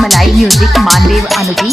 मलाई म्यूज़िक मानदेव अनुजी।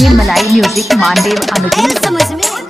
डीजे मलाई म्यूज़िक मानदेव अनुजी समझ में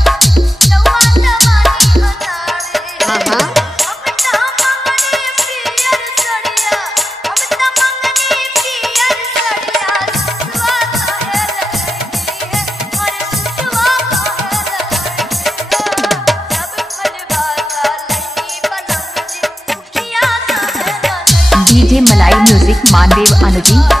म्यूज़िक मानदेव अनुजी